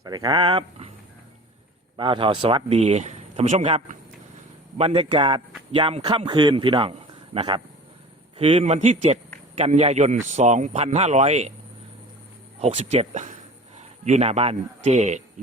สวัสดีครับบ้าวทอสวัสดีท่านผู้ชมครับ บรรยากาศยามค่ำคืนพี่น้องนะครับ คืนวันที่ 7 กันยายน 2567 อยู่หน้าบ้านเจ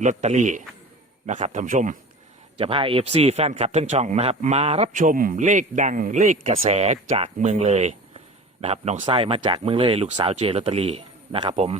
ลอตเตอรี่นะครับท่านผู้ชม จะพาเอฟซีแฟนคลับทั้งช่องนะครับ มารับชมเลขดังเลขกระแสจากเมืองเลยนะครับน้องไส้มาจากเมืองเลย ลูกสาวเจลอตเตอรี่นะครับผม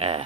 เออ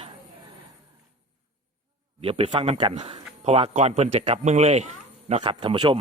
เดี๋ยวไปฟังน้ำกัน เพราะว่าก่อนเพิ่นจะกลับเมืองเลยนะครับท่านผู้ชม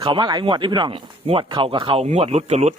เขามาหลายงวดนี่พี่น้อง งวดเขากับเขางวดรุดกับรุด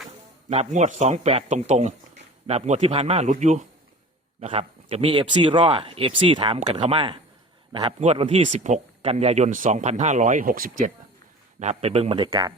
นะครับงวดสองแปดตรงๆนะครับงวดที่ผ่านมารุดอยู่นะครับจะมีเอฟซีรอเอฟซีถามกันเข้ามานะครับงวดวันที่ 16 กันยายน 2567 นะครับไปเบิ่งบรรยากาศ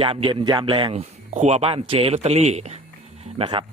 ยามเย็นยามแรงครัวบ้านเจลอตเตอรี่นะครับ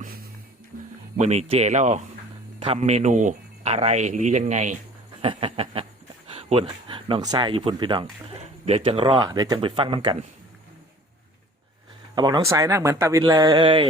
มือนี้เจแล้วทำเมนู อะไรหรือยังไงพุ่นน้องทรายอยู่พุ่นพี่น้อง เดี๋ยวจังรอเดี๋ยวจังไปฟังน้ำกันเขาบอกน้องทรายนะเหมือนตาวินเลย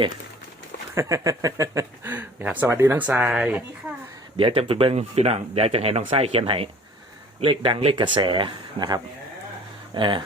นะครับสวัสดีน้องทรายสวัสดีค่ะเดี๋ยวจะไปเบิ้งพี่น้องเดี๋ยวจะให้น้องไส้เขียนให้เลขดังเลขกระแสนะครับ เออ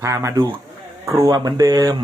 พามาดูครัวเหมือนเดิม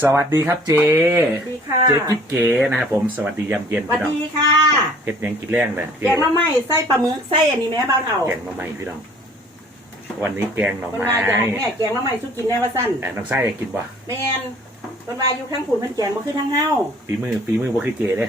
สวัสดีครับเจ สวัสดีค่ะ เจกิ๊บเก๋นะครับผมสวัสดียามเย็นสวัพี่สน้องดีค่ะเฮ็ดหยังกินแรงเลยเจแกงหน้ำไม้ไส้ปลาหมึกไส้อันนี้แม่บ้านเอาแกงหน่อไม้พี่น้อง วันนี้แกงหน่อคนไม้ว่าจะให้แม่แกงหน้ำไม้สุกินแน่ว่าสั้นแต่น้องไส้อยากกินบ่แมนคนว่าอยู่ข้างขุนมันแกงบ่คือทั้งเฮาฝีมือฝีมือบ่คือเจเด้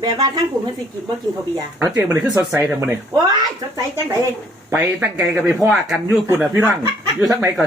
แบบว่าข้างขุนมันสิกินบ่กินข้าวเบียร์เอาเจมันเลยคือสดใสแต่มันเลยโอ้ยสดใสจังไดไปตั้งใจกันไปพ่อกันอยุ่ปุ่นอะพี่น้อง อยู่ทั้งไหนก็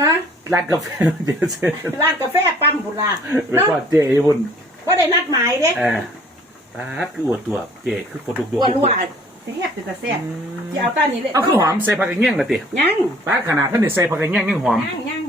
ฮะ ร้านกาแฟเจเจร้านกาแฟปั๊มพุ่นล่ะไปพ่อเจอยู่ปุ่นบ่ได้นัดหมายเด้เออปาดคืออวดตัวเจคือฝนตุกดวอ้วนว่าแซ่บเป็นตาแซ่บสิเอาต้านนี้เลยเอาคือหอมใส่ผักกระเงี้ยงนะติยังปาดขนาดท่านนี่ใส่ผักกระเงี้ยงยังหอมยังยัง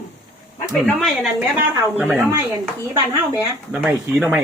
มันเป็นหน้ำไม้อันนั้นแม่บ้านเฮาหมือนหน่อไม้อันหน้ำไม้อันขี้บ้านเฮาแหม่น้ำไม่ขี้น้ำไม่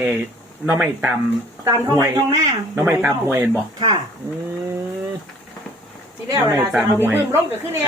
น้ำไม่ตตามท้องไร่ท้องหน้าำน้ำไม่ตำหวยเห็นบ่ค่ะอืมทีแรกเวลาจะเอาไปเพิ่มร่มก็ขึ้นแล้ว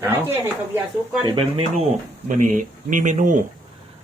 เอาแล้วเจ๊ให้เขาเบียร์ซุปก่อนไปเบิ่งเมนูมื้อนี้มีเมนู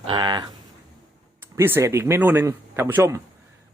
อ่า พิเศษอีกเมนูหนึ่งท่านผู้ชม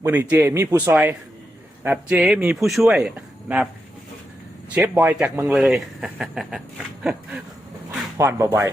มื้อนี้เจมีผู้ซอยนะครับเจมีผู้ช่วยนะครับเชฟบอยจากเมืองเลยฮอนบ่บ่อย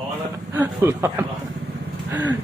ร้อน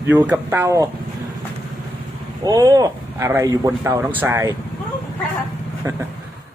อยู่กับเตา โอ้ อะไรอยู่บนเตาน้องทราย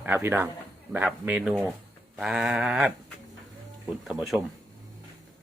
อาพี่น้องนะครับ เมนูปาด คุณธรรมชม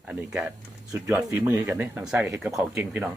อันนี้ก็สุดยอดฝีมือให้กันเนี่ยน้องไส้เห็ดกับเขาวเก่งพี่น้อง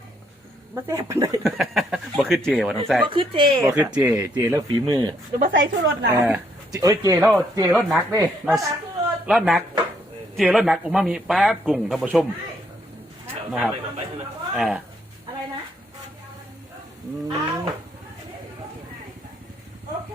บ่แซ่บปานใดบ่คือเจวะน้องไส้บ่คือเจบ่คือเจ เจแล้วฝีมือหรือบ่ใส่ทุรสนะเออเจโอ้ยเจแล้วเจแล้วหนักเด้น้อง ใส่ทุรสแล้วหนัก เจแล้วหนักอุมามีปาดกุ้งธรรมชมนะครับอ่าอะไรนะ อืมโอเค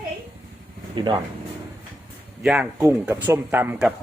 พี่น้องย่างกุ้งกับส้มตำกับ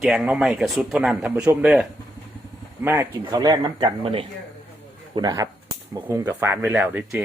แกงน้องใหม่กับซุปเท่านั้นท่านผู้ชมเด้อมากินข้าวแรกน้ำกันมาเนี่ยคุณนะครับหมกฮุงกับฟานไว้แล้วเด้เจ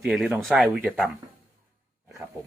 เจหรือน้องไส้วิจะตำนะครับ ผม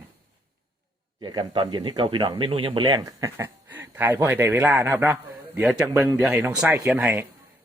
เจอกันตอนเย็นที่เกาพี่น้องเมนูยังบ่แรงทายพ่อให้ได้เวลานะครับเนาะเดี๋ยวจังเบิงเดี๋ยวให้น้องไส้เขียนให้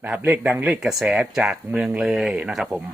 นะครับ เลขดังเลขกระแสจากเมืองเลยนะครับ ผม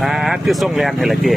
มาคือส่งแรงให้ละเจ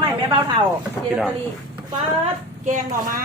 แกงหน่อไม้แม่เบาเท่าเจลอตเตอรี่เปิดแกงหน่อไม้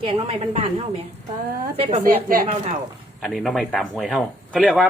แกงหน่อไม้บ้านๆเฮาแหม่เปิดเส้นปลาหมึกแม่เบาเท่า อันนี้หน้องไม้ตามหวยเฮาเขาเรียกว่า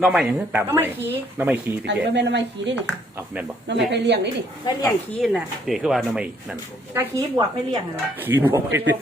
หน้องไม้อย่างนี้ตามหน่อหวไม้ยขี้หน้องไม้ขี้ติอันเจนี้มันเป็นน้ำมันขี้ได้นี่เอาแม่นบอกน้ำมันไปเลี้ยงได้ดิก็เลี้ยงขี้น่ะเจคือว่าหน้องไม้นั่นกะขี้บวกไปเลี้ยงน่ะขี้บวกไปเลย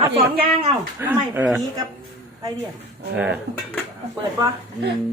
เอาสองอย่างเอาหน่อไม้เออขี้กับไปเลี้ยง เออเปิดบ่อืม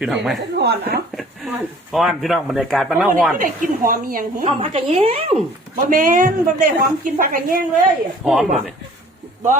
พี่น้องไหมฉันหอนเอ้าฮ้อนฮ้อนพี่น้องบรรยากาศบ้านเฮาฮ้อนไม่ได้กินหอมอีหยังหหอมผักกะแยงบ่แม่นบ่ได้หอมกินผักกะแยงเลยหอมเลยเนี่ยบ่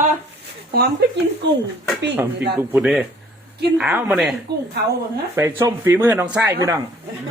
หอมก็กินกุ้งปิ้งหอมจริงกุ้งพูดเด้กินเอามาเนี่ยกุ้งเผาเหรอฮะไปส้มฝีมือน้องไส้พี่น้อง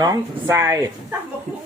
น้องทราย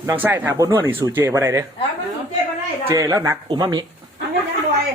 น้องไส้ถามบนนวดนี่สู่เจบ่ได้เด้เอามันสิเจ็บบ่ได้ดอกเจแล้วหนักอุมามิอันนี้ยังบ่อย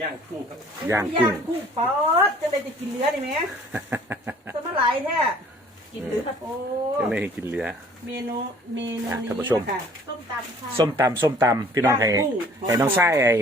ย่างย่างกุ้งกุ้งปอดจังได๋จะกินเนื้อนี่แหมสมาหลายแท้ กินเนื้อโอ้จะไม่ให้กินเหลือ เมนูเมนูอะนี้ท่านผู้ชม ค่ะส้มตำค่ะ ส้มตำส้มตำพี่น้องให้ย่างกุ้ง ให้น้องไส้ไอ้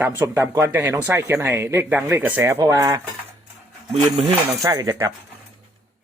ตำส้มตำก่อนจะให้น้องไส้เขียนให้เลขดังเลขกระแส เพราะว่ามืออนมือหื้อน้องไส้ก็จะกลับ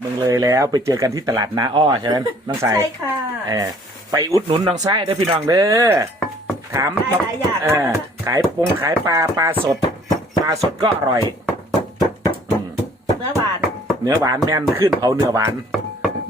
มึงเลยแล้วไปเจอกันที่ตลาดนาอ้อใช่ไหมน้องสายใช่ค่ะ เออไปอุดหนุนน้องไส้ได้อพี่น้องเด้อถามได้หลายอย่าง เออขายปงขายปลาปลาสด ปลาสดก็อร่อย เนื้อหวานแม่นขึ้นเผาเนื้อหวาน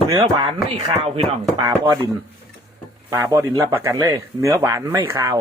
เนื้อหวานไม่คาวพี่น้องปลาบ่อดินปลาบ่อดินรับประกันเลย เนื้อหวานไม่คาว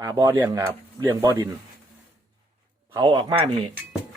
ปลาบ่อเลี้ยงครับเลี้ยงบ่อดินเผาออกมานี่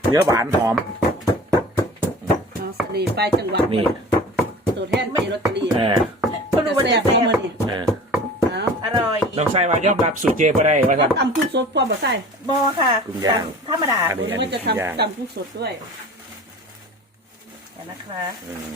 เนื้อหวานหอมน้องสลีไปจังหวัดนี่ตัวแทนไม่ลอตเตอรี่เออคนรู้ว่าแซ่บบ่มื้อนี้เออเอ้าอร่อยน้องไส้ว่ายอมรับสูตรเจไปได้ว่าท่านตำกุ้งสดพร้อมบ่ใส่บอค่ะกุ้งย่างธรรมดาอันนี้มันจะกุ้งย่างทำตำกุ้งสดด้วยเดี๋ยว นะคะอืม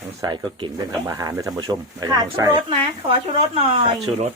น้องไส้ก็เก่งเรื่องทำอาหารนะท่านผู้ชมไปขาดน้องชูไส้รสนะ ขอชูรสหน่อยขาดชูรส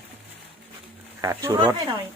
ขาดชูรส ให้หน่อย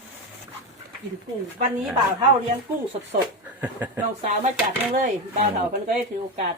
กินกุ้งวันนี้บ่าวเท่าเลี้ยงกุ้งสดๆ น้องสาวมาจากเมืองเลยบ่าวเท่าเพิ่นก็ได้ถือโอกาส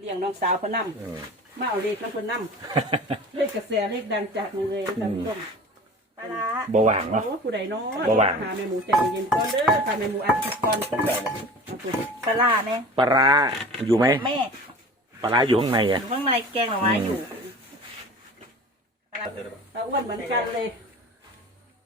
เลี้ยงน้องสาวเพิ่นนำอืม มาเอาเลขน้ำเพิ่นนำเลขกระแสเลขดังจากเมืองเลยท่านผู้ชมป ลาร้าบหว่างเนาะ โอ้ผู้ใดเนาะบ่ว่าง หาแม่หมูใจเย็นๆก่อนเด้อค่ะแม่หมูอัดคลิปก่อนเอาตัวนี้ปลาร้าแม่ปลาร้าอยู่ไหมแม่ปลาร้าอยู่ข้างในออะ ยู่ข้างในแกงหน่อไม้อยู่เราอ้วนเหมือนกันเลย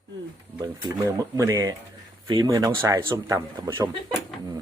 อืมเบิ่งฝีมือมือมือนี่ฝีมือน้องสายส้มตำท่านผู้ชมอืม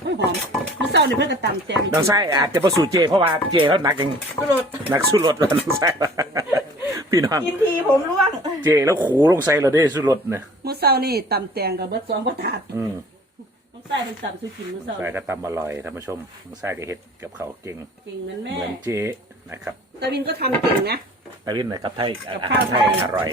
โอ้ยหอมมื้อเช้านี่เพิ่นก็ตำแซ่บอีกน้องสายอาจจะประสูเจ เพราะว่าเจเขาหนักยังชูรสหนักสุดรถแล้วน้องสาย พี่น้อง กินทีผมร่วงเจแล้วขูลงใส่เราได้สุดรถเนี่ยมื้อเช้านี่ตำแตงกับเบิดสองบ่ถาดอืมน้องใต้เพิ่นตำสุกินมื้อเช้าสายก็ตำอร่อยท่านผู้ชมน้องสายก็เฮ็ดกับเขาวเก่ง จริงเหมือนแม่เหมือนเจนะครับตาวินก็ทำเก่งนะตาวินนะครับไทยกับอาข้าหาวรไทยไทยอร่อย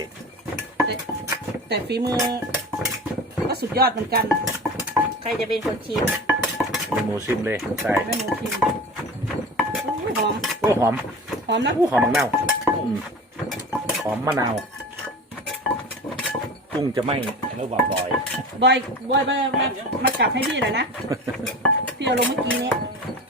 แต่แต่ฝีมือก็สุดยอดเหมือนกัน ใครจะเป็นคนชิมเมนูซิมเลยน้องสายแม่หมูพิมโอ้ยหอมโอ้หอมหอมนะอู้หอมมะนาวอืม หอมมะนาวกุ้งจะไม่แล้วบอกบอย บอยบอยมามามากลับให้พี่หน่อยนะพี่เอาลงเมื่อกี้นี้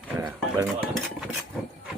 เออเบิ้ง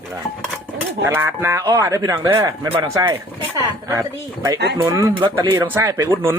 ดีว่าโอ้โหตลาดนาอ้อเด้อพี่น้องเด้อแม่นบอลทางไส้ใช่ค่ะลอตเตอรี่ไปอุดหนุนลอตเตอรี่ทางไส้ไปอุดหนุน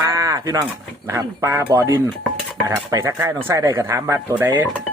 ปลาพี่น้องนะครับปลาบ่อดินนะครับ ไปทักทายทางไส้ได้กระถามว่าตัวใด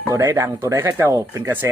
ตัวใดดังตัวใดข้าเจ้าเป็นกระแส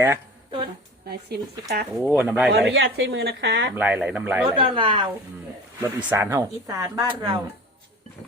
ตัว นายซิมสิคะโอ้ น้ำลายขอไหลอนุญาตใช้มือนะคะน้ำลายไหลน้ำลายรไหสลราวอืมรถอีสานเฮาๆอีสานบ้านเรา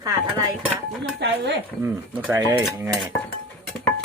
ขาดอะไรคะนี่น้องใจเอ้ยอืมน้องไส้เอ้ยยังไง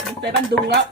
ผมไปบ้านดุงแล้ว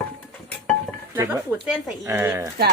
แล้วก็ขูดเส้นใส่อีเอกอจ้ะ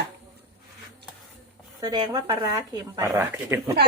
แสดงว่าปลาร้าเค็มไป ปลาร้าเค็มใช่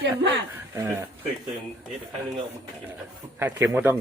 เยี่ยมมาก เออเคยเติมเทสไปครั้งนึงแล้วมันกินครับถ้าเค็มก็ต้อง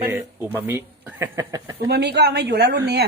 นี่อูมามิอุมามิก็ไม่อยู่แล้วรุ่นนี้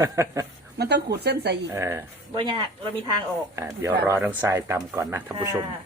มันต้องขูดเส้นใส่อีกเออบ่ยากเรามีทางออกอะเดี๋ยวรอน้องทรายตำก่อนนะท่านผู้ชมค่ะ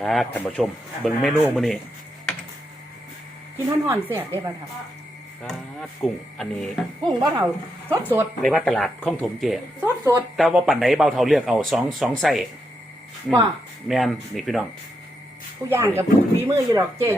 ครับท่านผู้ชมเบิ่งเมนูมื้อนี้กินห่อนๆเสียบได้ป่ะครับครับกุ้งอันนี้กุ้งบ้าเถาสดสดในว่าตลาดข้องถมเจ สดสด แต่ว่าปันไหนเบาเท่าเลือกเอาสองสองไส้อืมว่า แมนนี่พี่น้องผู้ย่างกับฝีมืออยู่หรอกเจ๊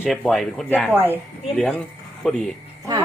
เชฟบอยเป็นคนย่าง เชฟบอย เหลืองพอดีค่ะ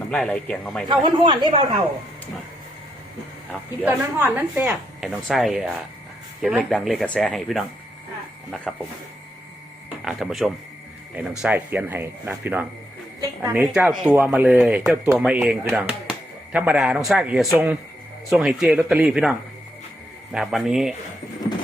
น้ำลายไหลแกงเอาไหมเขาห่อนๆได้เบาเถาเอากินเดี๋ยวตอนนั้นห่อนนั่นแซ่บให้น้องไส้อ่าเก็บเล็กดังเล็กกระแสให้พี่น้องนะครับผมอ่าท่านผู้ชมให้น้องไส้เขียนให้นะพี่น้องเล็กอันนี้เจ้าตัวมาเลย เจ้าตัวมาเองพี่น้องธรรมดาน้องซากอย่าทรงทรงให้เจลอตเตอรี่พี่น้องนะครับวันนี้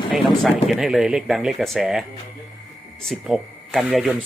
ให้น้องสายเขียนให้เลยเลขดังเลขกระแส 16 กันยายน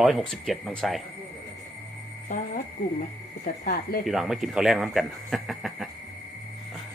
2567 น้องสายปลากุ้งนะ สุดถาดเลยพี่น้องไม่กินข้าวแรงน้ำกัน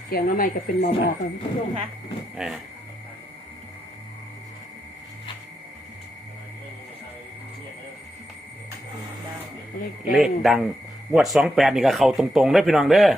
เกียงน้ำใหม่ก็เป็นมอมอครับลุงคะอ่าเลขดังงวด28นี่ก็เข้าตรงๆเด้อพี่น้องเด้อ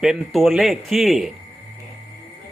เป็นตัวเลขที่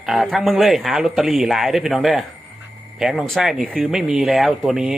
อ่าทั้งเมืองเลยหาลอตเตอรี่หลายได้อพี่น้องเด้อแผงน้องไส้นี่คือไม่มีแล้วตัวนี้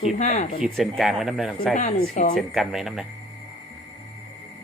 ศูนย์ห้าขีดเส้นกลางไว้น้ำในน้องไส้ศูนย์ห้าหนึ่งสขีอดงเส้นกันไว้น้ำใน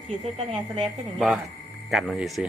ขีดเส้นกันงานสแลบเป็นอย่างบ่นี้ค่ะกันมันสิซื้อ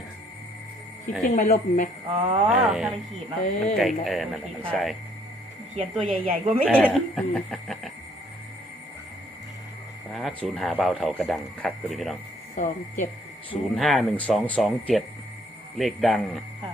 คิดเชียงไม่ลบไหม อ๋อเออ ถ้าเป็นขีดเนาะ เออ มันไก่เออนั่นแหละน้องไส้เขียนตัวใหญ่ๆกว่าไม่เอเห็อนอืมรักศูนย์หาเบาเท่ากระดังคัดกันเลยพี่น้องสองเจ็ดศูนย์ห้าหนึ่งสองสองเจ็ดเลขดัง ค่ะ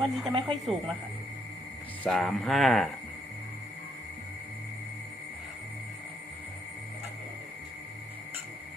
วันนี้จะไม่ค่อยสูงนะคะ สามห้า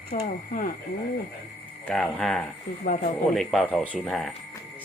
เก้าห้าโอ้เก้าห้าถูกบาวเท่าโอ้เลขเป่าเท่าศูนย์ห้า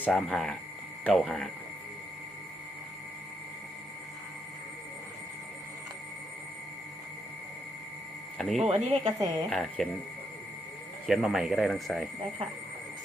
สามห้าเก้าห้าอันนี้โอ้อันนี้เลขกระแส อ่าเขียนเขียนมาใหม่ก็ได้ทั้งสายได้ค่ะ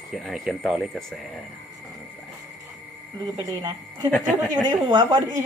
เขียนอ่าเขียนต่อเลขกระแส ลืมไปเลยนะ อยู่ในหัวพอดี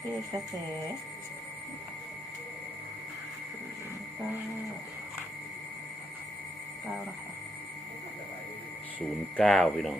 เลขกระแสเก้าเก้านะคะศูนย์เก้าพี่น้อง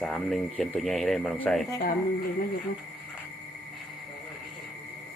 สามหนึ่งเขียนตัวใหญ่ให้ได้มาลองใส่ได้สาค่ะมหนึ่งเลยมันอยู่นะ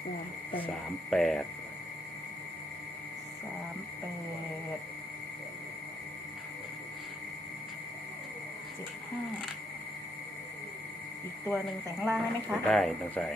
สามแปดสามแปดสามแปด เจ็ดห้าอีกตัวหนึ่งใส่ข้างล่างได้ไหมคะ ได้ต้องใส่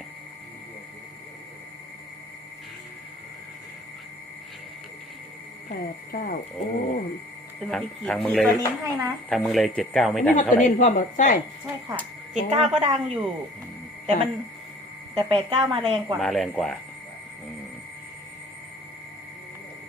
แปดเก้าโอ้เป็นวันที่ขีดทางมึงขีดเลยตัวนี้ให้นะ ทางมึงเลยเจ็ดเก้าไม่ดันี่งมันเท่าตัวไหร่นี้พร้อมหมดใช่ ใช่ค่ะเจ็ดเก้าก็ดังอยู่แต่มัน แต่แปดเก้ามาแรงกว่า มาแรงกว่าอืม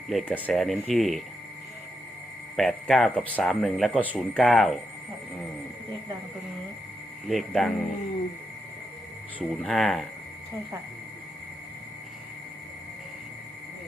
เลขกระแสเน้นที่แปดเก้ากับสามหนึ่งแล้วก็ศูนย์เก้าเลข ดังตัวนี้ เลขดังอืมศูนย์ห้าใช่ค่ะ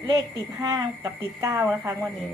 เลขติดห้ากับติดเก้านะคะงวันนี้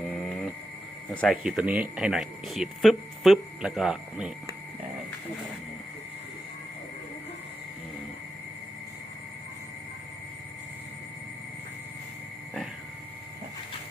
ต้องใส่ขีดตัวนี้ให้หน่อย ขีดฟึบฟึบแล้วก็นี่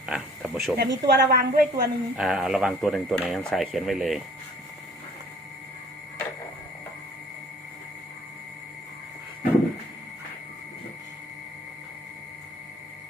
อะท่านผู้ชมแต่มีตัวระวังด้วยตัวหนึ่งอ่าเอาระวังตัวหนึ่งตัวไหนต้องใส่เขียนไว้เลย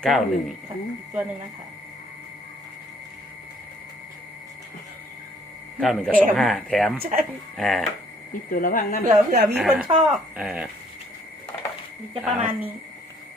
เก้าหนึ่งค่ะอีกตัวหนึ่งนะคะเก้าหนึ่งกับสองห้าแถม ใช่อ่า มีตัวระวังน้ำเผื่อเผื่อมีคนชอบอ่านี่จะประมาณนี้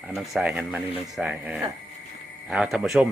เอาน้องสายหันมานี่น้องสายอ่าเอาท่านผู้ชม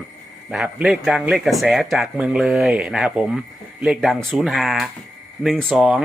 นะครับ เลขดังเลขกระแสจากเมืองเลยนะครับผม เลขดังศูนย์หาหนึ่งสอง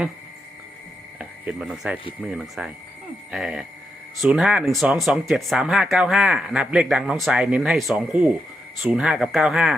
เห็นมันน้องสายติดมือน้องสายเออศูนย์ห้า หนึ่งสองสองเจ็ดสามห้าเก้าห้านะครับ เลขดังน้องสายเน้นให้สองคู่ศูนย์ห้ากับเก้าห้า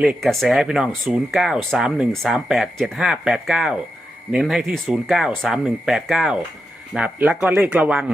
เลขกระแสพี่น้องศูนย์เก้าสามหนึ่งสามแปดเจ็ดห้าแปดเก้าเน้นให้ที่ศูนย์เก้าสามหนึ่งแปดเก้านะครับ แล้วก็เลขระวัง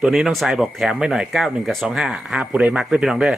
ตัวนี้น้องสายบอกแถมไว้หน่อยเก้าหนึ่งกับสองห้าห้าผู้ใดมักด้วยพี่น้องเด้อ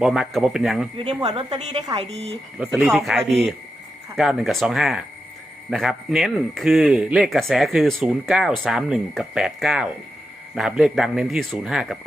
บอมักกับบ่เป็นหยังอยู่ในหมวดลอตเตอรี่ได้ขายดีลอตเตอรี่ที่ขายดีค่ะ91 กับ 25 นะครับ เน้นคือเลขกระแสคือ 0931 กับ 89 นะครับเลขดังเน้นที่ 05 กับ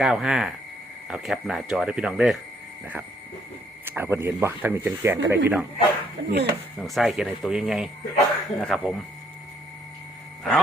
95 เอาแคปหน้าจอได้พี่น้องเด้อนะครับเอาเพิ่นเห็นบ่ทั้งนี้แจ้งๆก็ได้พี่น้องนี่น้องไส้เขียนให้ตัวยังไงนะครับผมเอา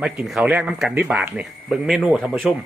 มากินข้าวแรกน้ำกันที่บาทเนี่ยเบิ่งเมนูธรรมชม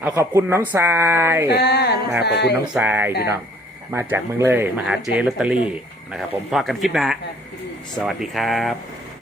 เอาขอบคุณน้องทรายนะครับขอบคุณน้องทรายพี่น้องมาจากเมืองเลยมาหาเจลอตเตอรี่นะครับผมพอกันคลิปหนะ สวัสดีครับ